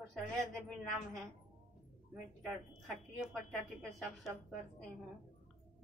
कौशल्या देवी नाम है। मैं खटिए पर चट के सब सब करती हूँ।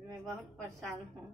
मैं बहुत परेशान हूँ।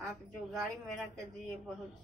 आप जो गाड़ी मेरा के दिए बहुत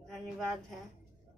धन्यवाद है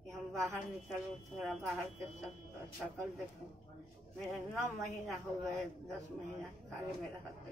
कि हम बाहर निकलूँ, थोड़ा बाहर के सब शक्ल देखूँ। मेरा नौ महीना हो गए, दस महीना खाली में रहते।